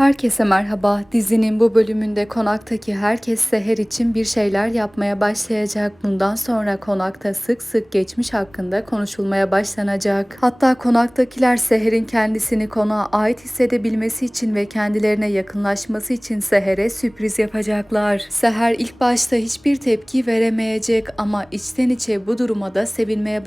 Herkese merhaba. Dizinin bu bölümünde konaktaki herkes Seher için bir şeyler yapmaya başlayacak. Bundan sonra konakta sık sık geçmiş hakkında konuşulmaya başlanacak. Hatta konaktakiler Seher'in kendisini konağa ait hissedebilmesi için ve kendilerine yakınlaşması için Seher'e sürpriz yapacaklar. Seher ilk başta hiçbir tepki veremeyecek ama içten içe bu duruma da sevinmeye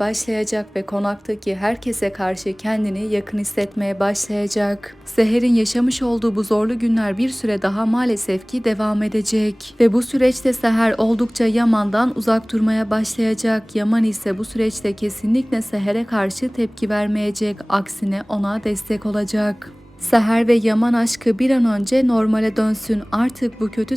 başlayacak ve konaktaki herkese karşı kendini yakın hissetmeye başlayacak. Seher'in yaşamış olduğu bu zorlu günler bir süre daha maalesef ki devam edecek. Ve bu süreçte Seher oldukça Yaman'dan uzak durmaya başlayacak. Yaman ise bu süreçte kesinlikle Seher'e karşı tepki vermeyecek. Aksine ona destek olacak. Seher ve Yaman aşkı bir an önce normale dönsün. Artık bu kötü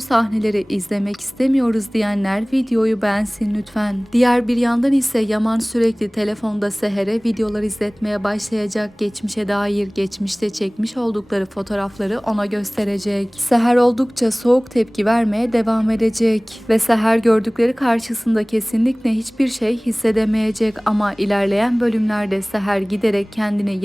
sahneleri izlemek istemiyoruz diyenler videoyu beğensin lütfen. Diğer bir yandan ise Yaman sürekli telefonda Seher'e videolar izletmeye başlayacak. Geçmişe dair geçmişte çekmiş oldukları fotoğrafları ona gösterecek. Seher oldukça soğuk tepki vermeye devam edecek. Ve Seher gördükleri karşısında kesinlikle hiçbir şey hissedemeyecek ama ilerleyen bölümlerde Seher giderek kendini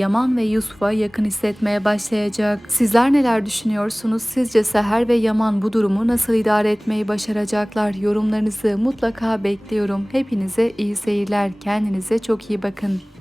Yaman ve Yusuf'a yakın hissetmeye başlayacak. Sizler neler düşünüyorsunuz? Sizce Seher ve Yaman bu durumu nasıl idare etmeyi başaracaklar? Yorumlarınızı mutlaka bekliyorum. Hepinize iyi seyirler. Kendinize çok iyi bakın.